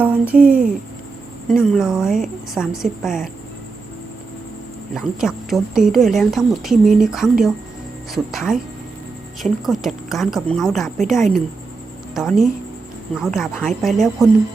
ตอนที่หนึ่งร้อยสามสิบแปดหลังจากโจมตีด้วยแรงทั้งหมดที่มีในครั้งเดียว สุดท้าย ฉันก็จัดการกับเงาดาบไปได้หนึ่ง ตอนนี้เงาดาบหายไปแล้วคนหนึ่ง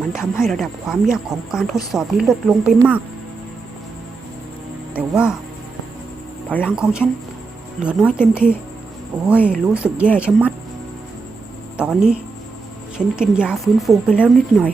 มันทำให้ระดับความยากของการทดสอบนี้ลดลงไปมาก แต่ว่า พลังของฉันเหลือน้อยเต็มที โอ้ย รู้สึกแย่ชะมัด ตอนนี้ ฉันกินยาฟื้นฟูไปแล้วนิดหน่อย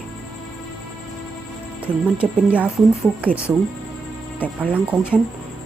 ถึงมันจะเป็นยาฟื้นฟูเกรดสูง แต่พลังของฉัน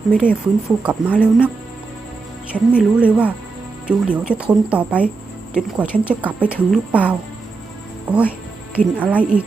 ไม่ได้ฟื้นฟูกลับมาเร็วนัก ฉันไม่รู้เลยว่า จูเหลียวจะทนต่อไป จนกว่าฉันจะกลับไปถึงหรือเปล่า โอ้ยกลิ่นอะไรอีก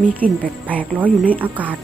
มีกลิ่นแปลกๆลอยอยู่ในอากาศ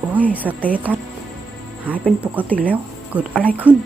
โอ้ยสเตตัสหายเป็นปกติแล้วเกิดอะไรขึ้น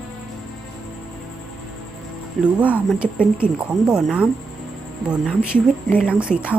หรือว่ามันจะเป็นกลิ่นของบ่อน้ำบ่อน้ำชีวิตในรังสีเทา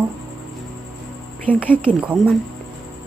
เพียงแค่กลิ่นของมัน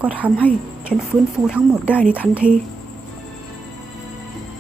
ก็ทำให้ฉันฟื้นฟูทั้งหมดได้ในทันที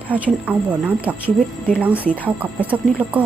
ถ้าฉันเอาบ่อน้ำจากชีวิตในรังสีเทากลับไปสักนิดแล้วก็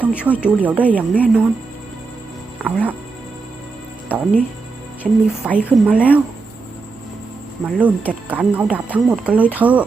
ต้องช่วยจูเหลียวได้อย่างแน่นอน เอาละตอนนี้ฉันมีไฟขึ้นมาแล้ว มาเริ่มจัดการเงาดาบทั้งหมดกันเลยเถอะ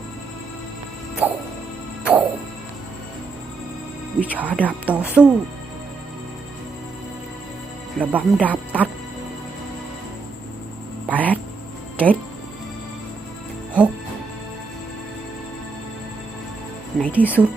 วิชาดาบต่อสู้ ระบำดาบตัดแปดเจ็ดหกในที่สุด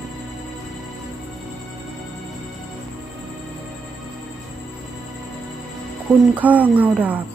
คุณค่าเงาดาบ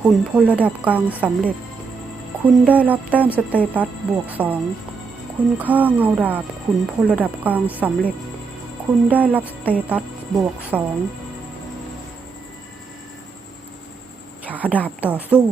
คุณพลระดับกลางสำเร็จ คุณได้รับแต้มสเตตัสบวกสองคุณค่าเงาดาบ ขุนพลระดับกลางสำเร็จ คุณได้รับสเตตัสบวกสองฉาดาบต่อสู้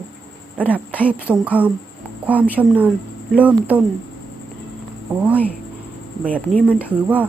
ระดับเทพสงคราม ความชำนาญเริ่มต้น โอ้ย แบบนี้มันถือว่า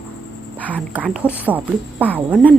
ผ่านการทดสอบหรือเปล่าวะนั่น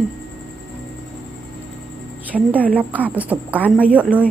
ฉันได้รับค่าประสบการณ์มาเยอะเลย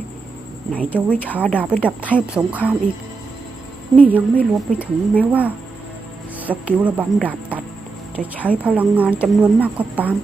ไหนจะวิชาดาบระดับเทพสงครามอีก นี่ยังไม่รวมไปถึงแม้ว่า สกิลระบำดาบตัด จะใช้พลังงานจำนวนมากก็ตาม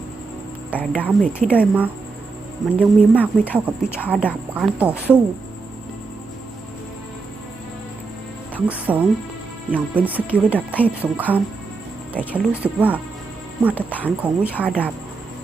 แต่ดาเมจที่ได้มา มันยังมีมากไม่เท่ากับวิชาดาบการต่อสู้ ทั้งสองอย่างเป็นสกิลระดับเทพสงคราม แต่ฉันรู้สึกว่ามาตรฐานของวิชาดาบ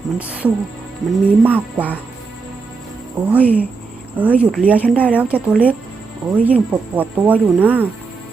มันสู้มันมีมากกว่า โอ้ย เอ้ยหยุดเลียฉันได้แล้วเจ้าตัวเล็ก โอ้ยยิ่งปวดปวดตัวอยู่นะ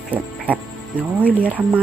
แผลบแผลบโอ้ยเลียทำไม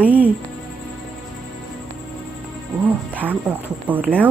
อ้ทางออกถูกเปิดแล้ว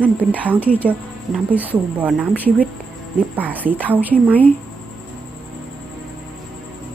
นั่นเป็นทางที่จะนำไปสู่บ่อน้ำชีวิตในป่าสีเทาใช่ไหม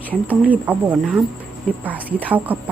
ฉันต้องรีบเอาบ่อน้ำในป่าสีเทากลับไป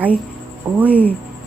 โอ้ย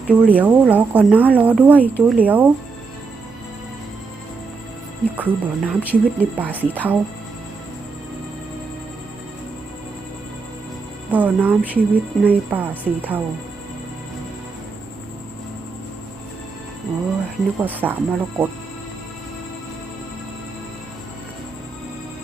จูเหลียวรอก่อนนะรอด้วย จูเหลียว นี่คือบ่อน้ำชีวิตในป่าสีเทา บ่อน้ำชีวิตในป่าสีเทา โอ้ยนึกว่าสามมรกต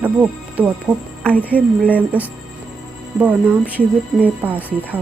ระบบตรวจพบไอเทมแรงเอสบ่อน้ำชีวิตในป่าสีเทา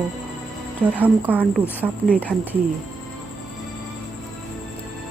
จะทำการดูดซับในทันที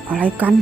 อะไรกัน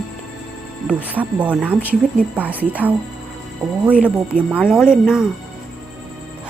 ดูดซับบ่อน้ำชีวิตในป่าสีเทา โอ้ยระบบอย่ามาล้อเล่นหน้า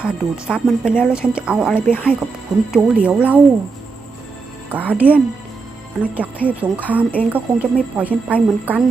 าดูดซับมันไปแล้วแล้วฉันจะเอาอะไรไปให้กับคุณโจเหลียวเล่ากาเดียนอาณาจักรเทพสงครามเองก็คงจะไม่ปล่อยฉันไปเหมือนกัน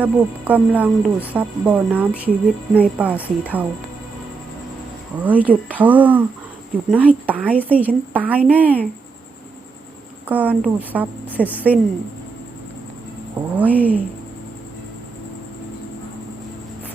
ระบบกำลังดูดซับบ่อน้ำชีวิตในป่าสีเทา เฮ้ยหยุดเธอ หยุดนะให้ตายสิฉันตายแน่ การดูดซับเสร็จสิ้น โอ้ย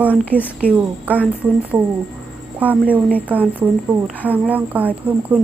ฟอนคิสกิลการฟื้นฟู ความเร็วในการฟื้นฟูทางร่างกายเพิ่มขึ้น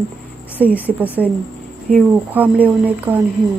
40%ฮิวความเร็วในการฮิว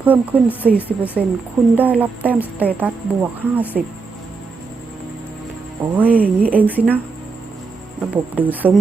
เพิ่มขึ้น 40%คุณได้รับแต้มสเตตัสบวก 50 โอ้ยอย่างนี้เองสินะ ระบบดูดซึม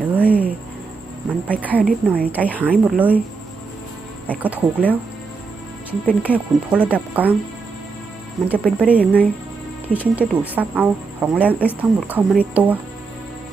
เอ้ย มันไปแค่นิดหน่อยใจหายหมดเลย แต่ก็ถูกแล้ว ฉันเป็นแค่ขุนพลระดับกลาง มันจะเป็นไปได้ยังไง ที่ฉันจะดูดซับเอาของแรงเอสทั้งหมดเข้ามาในตัว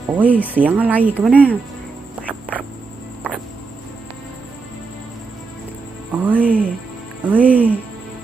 โอ้ย เสียงอะไรอีกวะเนี่ยโอ้ย เอ้ย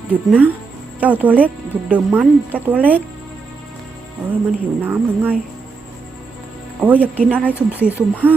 หยุดนะ เจ้าตัวเล็ก หยุดดื่มมัน เจ้าตัวเล็ก เอ้ย มันหิวน้ำหรือไง โอ้ย อยากกินอะไรสุ่มสี่สุ่มห้า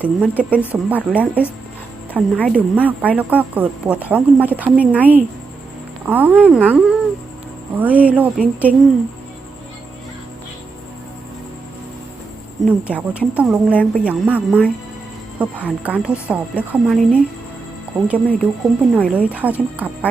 ถึงมันจะเป็นสมบัติแรงเอสถ้านายดื่มมากไปแล้วก็เกิดปวดท้องขึ้นมาจะทำยังไง อ๋อ งัง เฮ้ยโลภจริงๆเนื่องจากว่าฉันต้องลงแรงไปอย่างมากมาย เพื่อผ่านการทดสอบและเข้ามาในนี้ คงจะไม่ดูคุ้มไปหน่อยเลย ถ้าฉันกลับไป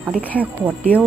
เอาได้แค่ขวดเดียว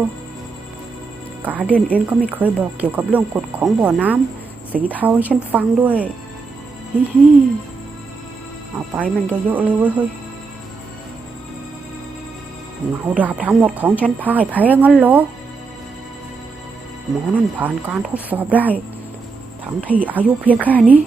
กาเดียนเองก็ไม่เคยบอกเกี่ยวกับเรื่องกฎของบ่อน้ำสีเทาให้ฉันฟังด้วยฮิฮิเอาไปมันจะเยอะเลยเว้ยเฮ้ยเงาดาบทั้งหมดของฉันพ่ายแพ้งั้นเหรอ หมอนั่นผ่านการทดสอบได้ ทั้งที่อายุเพียงแค่นี้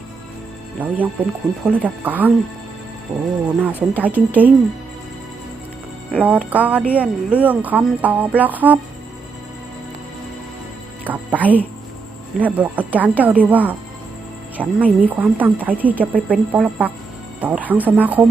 แล้วยังเป็นขุนพลระดับกลาง โอ้ น่าสนใจจริงๆ ลอร์ดกาเดียนเรื่องคำตอบแล้วครับ กลับไป และบอกอาจารย์เจ้าด้วยว่า ฉันไม่มีความตั้งใจที่จะไปเป็นปรปักต่อทางสมาคม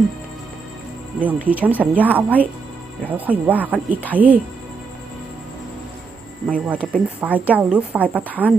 เรื่องที่ฉันสัญญาเอาไว้ แล้วค่อยว่ากันอีกที ไม่ว่าจะเป็นฝ่ายเจ้าหรือฝ่ายประธาน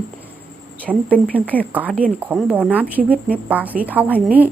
ฉันเป็นเพียงแค่กาเดียนของบ่อน้ำชีวิตในป่าสีเทาแห่งนี้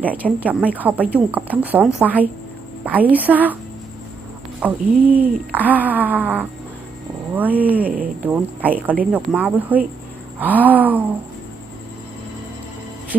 และฉันจะไม่เข้าไปยุ่งกับทั้งสองฝ่าย ไปซะเอ้ยอ้าโอ้ย โดนเตะกระเด็นออกมาเว้เฮ้ย อ้าวชิ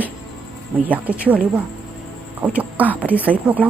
ไม่อยากจะเชื่อเลยว่า เขาจะกล้าปฏิเสธพวกเรา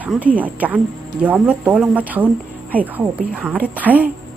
ทั้งที่อาจารย์ยอมลดตัวลงมาเชิญให้เข้าไปหาแท้ๆ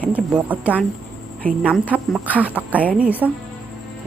ฉันจะบอกอาจารย์ให้นำทัพมาฆ่าตะแกนี่ซะ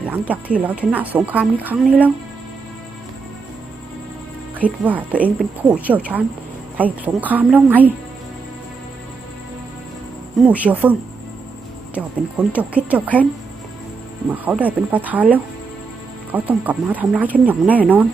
หลังจากที่เราชนะสงครามในครั้งนี้แล้ว คิดว่าตัวเองเป็นผู้เชี่ยวชาญไทยสงครามแล้วไง หมู่เชียวเฟิง เจ้าเป็นคนเจ้าคิดเจ้าแค้น เมื่อเขาได้เป็นประธานแล้ว เขาต้องกลับมาทำร้ายฉันอย่างแน่นอน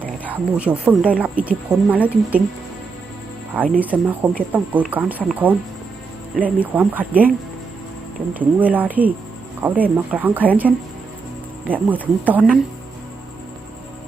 แต่ถ้าบูเฉียวเฟิงได้รับอิทธิพลมาแล้วจริง ๆ ภายในสมาคมจะต้องเกิดการสั่นคลอน และมีความขัดแย้ง จนถึงเวลาที่เขาได้มากลางแขนฉัน และเมื่อถึงตอนนั้น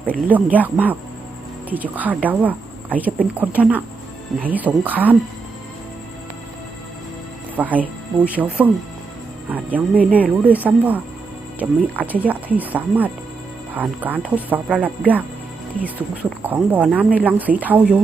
เป็นเรื่องยากมาก ที่จะคาดเดาว่าใครจะเป็นคนชนะในสงคราม ฝ่ายบูเฉียวเฟิงอาจยังไม่แน่รู้ด้วยซ้ำว่า จะมีอัจฉริยะที่สามารถผ่านการทดสอบระดับยากที่สูงสุดของบ่อน้ำในลังสีเทาอยู่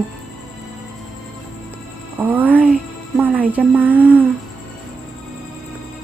โอ้ยมื่อไหร่จะมา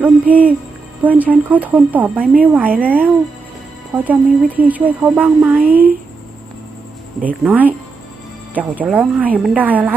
รุ่นพี่เพื่อนฉันเขาทนต่อไปไม่ไหวแล้ว พอจะมีวิธีช่วยเขาบ้างไหม เด็กน้อย เจ้าจะร้องไห้มันได้อะไร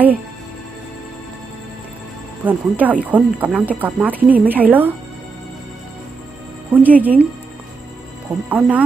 เพื่อนของเจ้าอีกคนกำลังจะกลับมาที่นี่ไม่ใช่เหรอ คุณยี่หญิง ผมเอาน้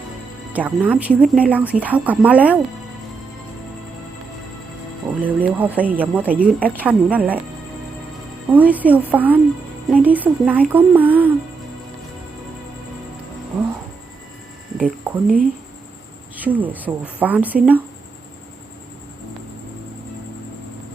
ำจากน้ำชีวิตในรังสีเทากลับมาแล้ว เร็วๆเข้าสิอย่ามัวแต่ยืนแอคชั่นอยู่นั่นแหละ โอ้ยเสี่ยวฟานในที่สุดนายก็มาโอ้เด็กคนนี้ ชื่อโซฟานสินะ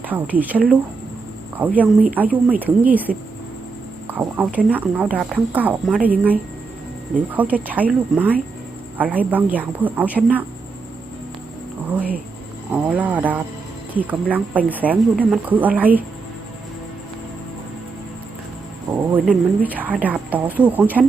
เท่าที่ฉันรู้ เขายังมีอายุไม่ถึงยี่สิบเขาเอาชนะเงาดาบทั้งเก้าออกมาได้ยังไง หรือเขาจะใช้ลูกไม้ อะไรบางอย่างเพื่อเอาชนะ โอ้ยออล่าดาบ ที่กำลังเปล่งแสงอยู่นั่นมันคืออะไร โอ้ยนั่นมันวิชาดาบต่อสู้ของฉัน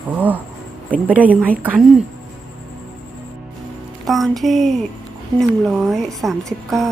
โอ้เป็นไปได้ยังไงกัน ตอนที่หนึ่งร้อยสามสิบเก้า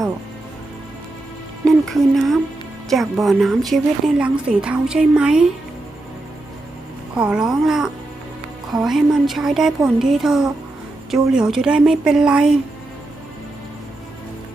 นั่นคือน้ำจากบ่อน้ำชีวิตในลังสีเทาใช่ไหม ขอร้องละขอให้มันใช้ได้ผลที่เธอ จูเหลียวจะได้ไม่เป็นไร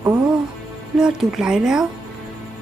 โอ้ เลือดหยุดไหลแล้ว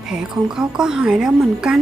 แผลของเขาก็หายแล้วเหมือนกัน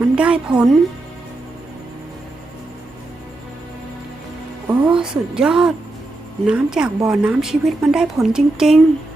มันได้ผล โอ้ สุดยอด น้ำจากบ่อน้ำชีวิตมันได้ผลจริง ๆ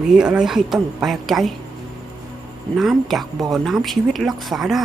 มีอะไรให้ต้องแปลกใจ น้ำจากบ่อน้ำชีวิตรักษาได้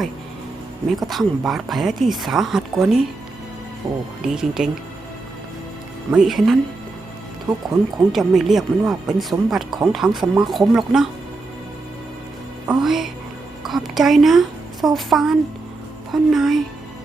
แม้กระทั่งบาดแผลที่สาหัสกว่านี้ โอ้ ดีจริง ๆ ไม่ฉะนั้น ทุกคนคงจะไม่เรียกมันว่าเป็นสมบัติของทางสมาคมหรอกนะ โอ้ย ขอบใจนะ โซฟานพ่อนาย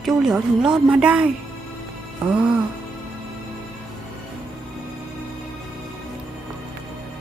จูเหลียวถึงรอดมาได้ เออ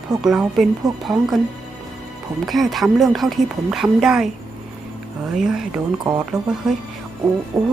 พวกเราเป็นพวกพ้องกัน ผมแค่ทำเรื่องเท่าที่ผมทำได้ เอ้ย โดนกอดแล้วว้ยเฮ้ยโอ้โอ้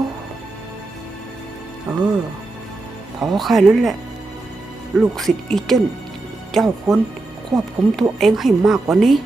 เออ พอแค่นั้นแหละ ลูกศิษย์อีเจนเจ้าควรควบคุมตัวเองให้มากกว่านี้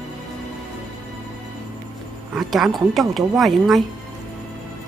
อาจารย์ของเจ้าจะว่ายังไง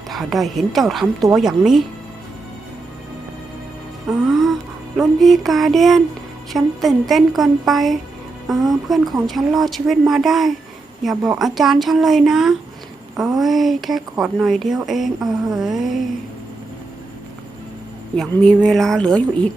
ถ้าได้เห็นเจ้าทำตัวอย่างนี้อ๋อรุ่นพี่กาเดียน ฉันตื่นเต้นเกินไปเออเพื่อนของฉันรอดชีวิตมาได้ อย่าบอกอาจารย์ฉันเลยนะ เอ้ย แค่กอดหน่อยเดียวเอง เออเฮ้ยยังมีเวลาเหลืออยู่อีก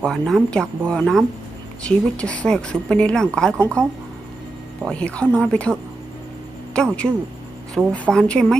กว่าน้ำจากบ่อน้ำชีวิตจะแทรกซึมไปในร่างกายของเขา ปล่อยให้เขานอนไปเถอะ เจ้าชื่อโซฟานใช่ไหม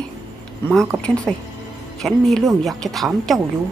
มากับฉันสิ ฉันมีเรื่องอยากจะถามเจ้าอยู่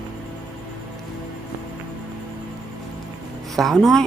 สาวน้อย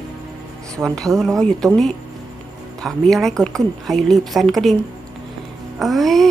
ส่วนเธอรออยู่ตรงนี้ ถ้ามีอะไรเกิดขึ้นให้รีบสั่นกระดิ่ง เอ้ย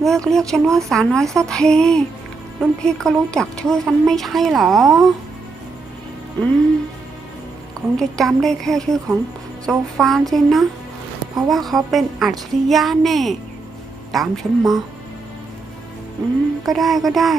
เลิกเรียกฉันว่าสาวน้อยสะเทรุ่นพี่ก็รู้จักชื่อฉันไม่ใช่หรอ อืมคงจะจำได้แค่ชื่อของโซฟานสินะ เพราะว่าเขาเป็นอัจฉริยะแน่ ตามฉันมา อืม ก็ได้ก็ได้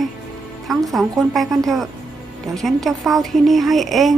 ทั้งสองคนไปกันเถอะ เดี๋ยวฉันจะเฝ้าที่นี่ให้เอง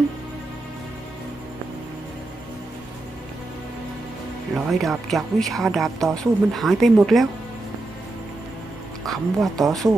รอยดาบจากวิชาดาบต่อสู้มันหายไปหมดแล้วคำว่าต่อสู้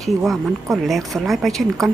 ที่ว่ามันก็แหลกสลายไปเช่นกัน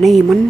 นี่มัน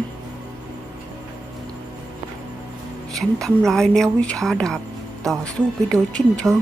ฉันทำลายแนววิชาดาบต่อสู้ไปโดยชิ้นเชิง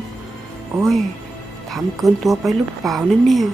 โอ้ยทำเกินตัวไปหรือเปล่านั่นเนี่ย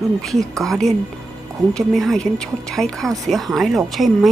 รุ่นพี่กาเดียนคงจะไม่ให้ฉันชดใช้ค่าเสียหายหรอกใช่ไหม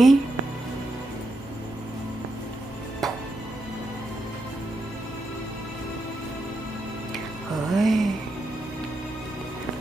เฮ้ย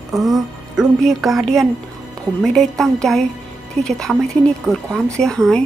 เออ รุ่นพี่กาเดียน ผมไม่ได้ตั้งใจที่จะทำให้ที่นี่เกิดความเสียหาย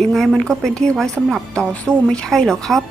ยังไงมันก็เป็นที่ไว้สำหรับต่อสู้ไม่ใช่เหรอครับ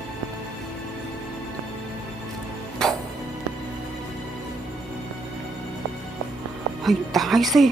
ให้ตายสิ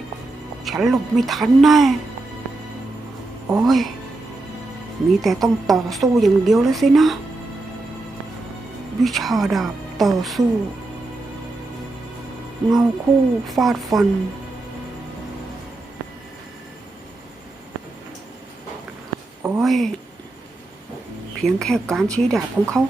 ฉันหลบไม่ทันแน่ โอ้ย มีแต่ต้องต่อสู้อย่างเดียวแล้วสินะ วิชาดาบต่อสู้ เงาคู่ฟาดฟัน ย เพียงแค่การชี้ดาบของเขา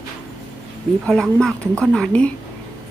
มีพลังมากถึงขนาดนี้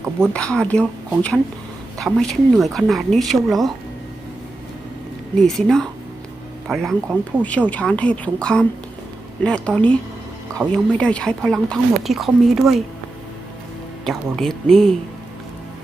กระบวนท่าเดียวของฉันทำให้ฉันเหนื่อยขนาดนี้เชียวเหรอ นี่สินะ พลังของผู้เชี่ยวชาญเทพสงคราม และตอนนี้เขายังไม่ได้ใช้พลังทั้งหมดที่เขามีด้วย เจ้าเด็กนี่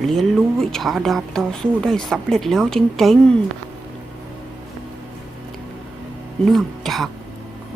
เรียนรู้วิชาดาบต่อสู้ได้สำเร็จแล้วจริงๆ เนื่องจาก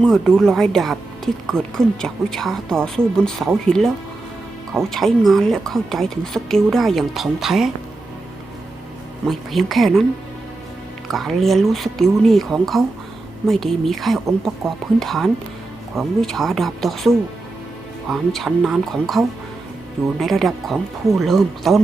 เมื่อดูรอยดาบที่เกิดขึ้นจากวิชาต่อสู้บนเสาหินแล้ว เขาใช้งานและเข้าใจถึงสกิลได้อย่างถ่องแท้ ไม่เพียงแค่นั้น การเรียนรู้สกิลนี่ของเขาไม่ได้มีแค่องค์ประกอบพื้นฐานของวิชาดาบต่อสู้ ความชำนนาญของเขาอยู่ในระดับของผู้เริ่มต้น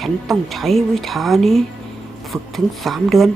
ฉันต้องใช้วิชานี้ ฝึกถึงสามเดือน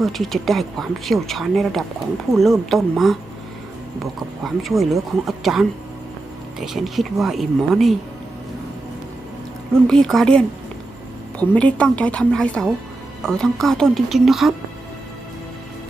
พื่อที่จะได้ความเชี่ยวชาญในระดับของผู้เริ่มต้นมา บวกกับความช่วยเหลือของอาจารย์ แต่ฉันคิดว่าไอีหมอนี่ รุ่นพี่กาเดียน ผมไม่ได้ตั้งใจทำลายเสา เออทั้งก้าต้นจริง ๆ นะครับ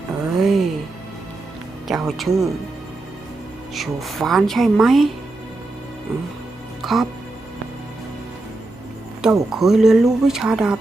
เอ้ย เจ้าชื่อชูฟานใช่ไหมอืมครับ เจ้าเคยเรียนรู้วิชาดาบ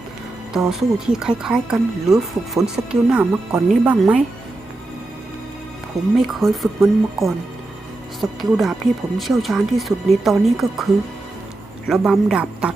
ต่อสู้ที่คล้ายๆ กัน หรือฝึกฝนสกิลหน้ามาก่อนนี้บ้างไหม ผมไม่เคยฝึกมันมาก่อน สกิลดาบที่ผมเชี่ยวชาญที่สุดในตอนนี้ก็คือ ระบำดาบตัด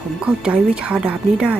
ผมเข้าใจวิชาดาบนี้ได้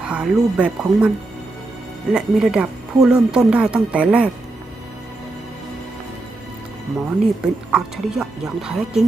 ผ่ารูปแบบของมัน และมีระดับผู้เริ่มต้นได้ตั้งแต่แรก หมอนี่เป็นอัจฉริยะอย่างแท้จริง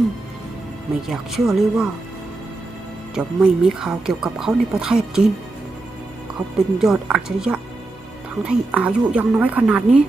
ไม่อยากเชื่อเลยว่า จะไม่มีข่าวเกี่ยวกับเขาในประเทศจีน เขาเป็นยอดอัจฉริยะ ทั้งที่อายุยังน้อยขนาดนี้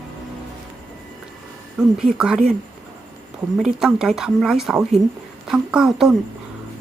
รุ่นพี่กาเดียน ผมไม่ได้ตั้งใจทำร้ายเสาหินทั้งเก้าต้น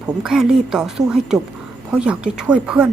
ผมแค่รีบต่อสู้ให้จบ เพราะอยากจะช่วยเพื่อน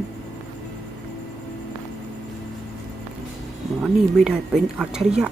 หมอนี่ไม่ได้เป็นอัจฉริยะ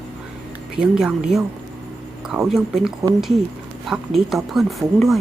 เพียงอย่างเดียว เขายังเป็นคนที่พักดีต่อเพื่อนฝูงด้วย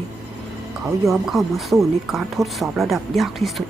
เขายอมเข้ามาสู้ในการทดสอบระดับยากที่สุด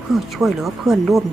เพื่อช่วยเหลือเพื่อนร่วม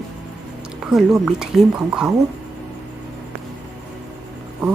เพื่อนร่วมในทีมของเขาโอ้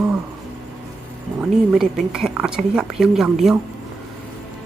หมอนี่ไม่ได้เป็นแค่อัจฉริยะเพียงอย่างเดียว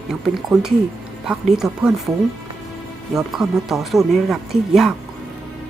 ยังเป็นคนที่พักดีต่อเพื่อนฝูง ยอมเข้ามาต่อสู้ในระดับที่ยาก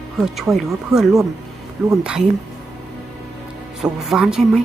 เพื่อช่วยเหลือเพื่อนร่วมร่วมทีมโซฟานใช่ไหม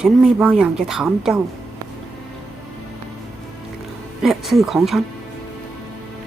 ฉันมีบางอย่างจะถามเจ้า และชื่อของฉัน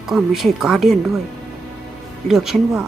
ก็ไม่ใช่กาเดียนด้วยเรียกฉันว่า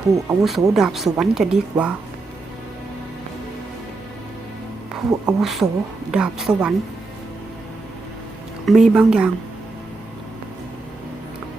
ผู้อาวุโสดาบสวรรค์จะดีกว่า ผู้อาวุโสดาบสวรรค์ มีบางอย่าง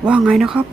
ว่าไงนะครับ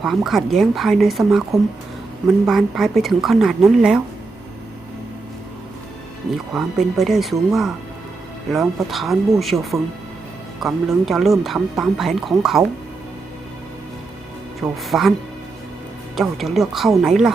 ความขัดแย้งภายในสมาคม มันบานปลายไปถึงขนาดนั้นแล้ว มีความเป็นไปได้สูงว่า รองประธานบู้เฉียวเฟิง กำลังจะเริ่มทำตามแผนของเขา โจฟาน เจ้าจะเลือกเข้าไหนล่ะ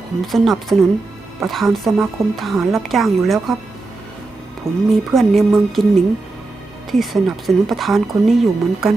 ผมสนับสนุนประธานสมาคมทหารรับจ้างอยู่แล้วครับ ผมมีเพื่อนในเมืองจินหนิง ที่สนับสนุนประธานคนนี้อยู่เหมือนกัน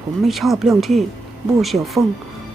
ผมไม่ชอบเรื่องที่บู้เฉียวเฟิง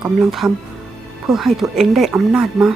กำลังทำเพื่อให้ตัวเองได้อำนาจมา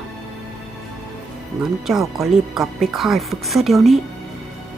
งั้นเจ้าก็รีบกลับไปค่ายฝึกเสียเดี๋ยวนี้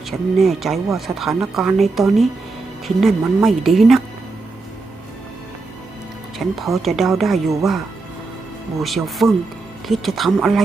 ฉันแน่ใจว่าสถานการณ์ในตอนนี้ที่นั่นมันไม่ดีนัก ฉันพอจะเดาได้อยู่ว่า บูเซียวเฟิงคิดจะทำอะไร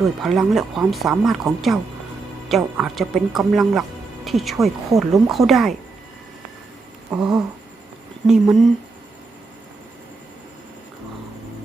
ด้วยพลังและความสามารถของเจ้า เจ้าอาจจะเป็นกำลังหลักที่ช่วยโค่นล้มเขาได้อ๋อนี่มัน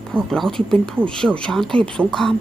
พวกเราที่เป็นผู้เชี่ยวชาญเทพสงคราม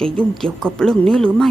จะยุ่งเกี่ยวกับเรื่องนี้หรือไม่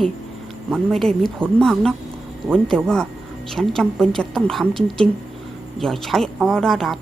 มันไม่ได้มีผลมากนัก เว้นแต่ว่าฉันจำเป็นจะต้องทำจริง ๆ อย่าใช้ออราดับ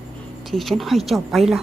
ที่ฉันให้เจ้าไปละ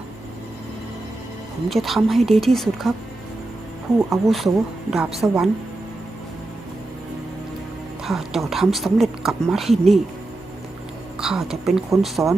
ผมจะทำให้ดีที่สุดครับ ผู้อาวุโสดาบสวรรค์ ถ้าเจ้าทำสำเร็จกลับมาที่นี่ ข้าจะเป็นคนสอน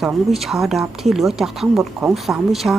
สองวิชาดาบที่เหลือจากทั้งหมดของสามวิชา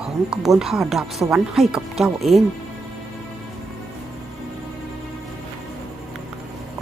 ของกระบวนท่าดาบสวรรค์ให้กับเจ้าเอง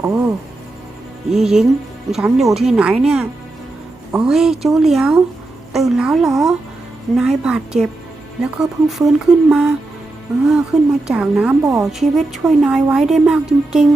โอ้ยีหญิง ฉันอยู่ที่ไหนเนี่ย โอ้ยจูเหลียว ตื่นแล้วเหรอ นายบาดเจ็บ แล้วก็เพิ่งฟื้นขึ้นมา เออ ขึ้นมาจากน้ำบ่อชีวิตช่วยนายไว้ได้มากจริง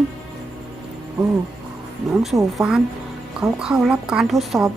ๆ โอ้น้องโซฟาน เขาเข้ารับการทดสอบ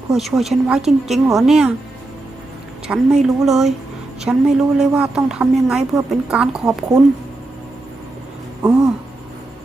เพื่อช่วยฉันไว้จริง ๆ เหรอเนี่ย ฉันไม่รู้เลย ฉันไม่รู้เลยว่าต้องทำยังไงเพื่อเป็นการขอบคุณ โอ้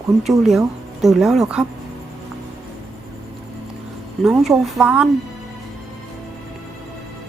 คุณจูเหลียว ตื่นแล้วเหรอครับ น้องโชฟาน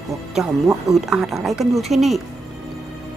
พวกเจ้ามัวอืดอาดอะไรกันอยู่ที่นี่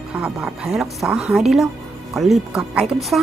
ถ้าบาดแผลรักษาหายดีแล้ว ก็รีบกลับไปกันซะ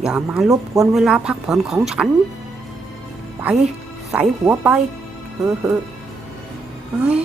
อย่ามารบกวนเวลาพักผ่อนของฉัน ไปใส่หัวไป เฮ้อเฮ้อเฮ้ย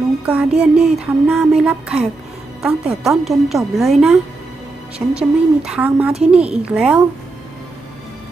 ลุงกาเดียนนี่ทำหน้าไม่รับแขก ตั้งแต่ต้นจนจบเลยนะ ฉันจะไม่มีทางมาที่นี่อีกแล้ว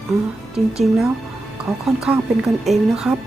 อจริงๆแล้วเขาค่อนข้างเป็นกันเองนะครับ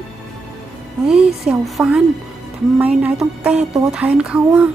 เฮ้ย เสี่ยวฟานทำไมนายต้องแก้ตัวแทนเขาอะ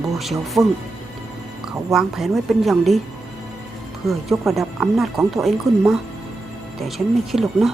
โบเฉียวฟึ่งเขาวางแผนไว้เป็นอย่างดี เพื่อยกระดับอำนาจของตัวเองขึ้นมา แต่ฉันไม่คิดหรอกนะ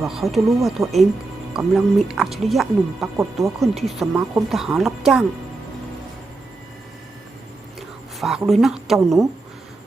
ว่าเขาจะรู้ว่าตัวเองกำลังมีอัจฉริยะหนุ่มปรากฏตัวขึ้นที่สมาคมทหารรับจ้าง ฝากด้วยนะเจ้าหนู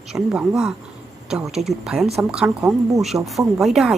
ฉันหวังว่าเจ้าจะหยุดแผนสำคัญของบูเฉียวเฟิงไว้ได้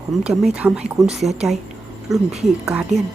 ผมจะไม่ทำให้คุณเสียใจ รุ่นพี่กาเดียน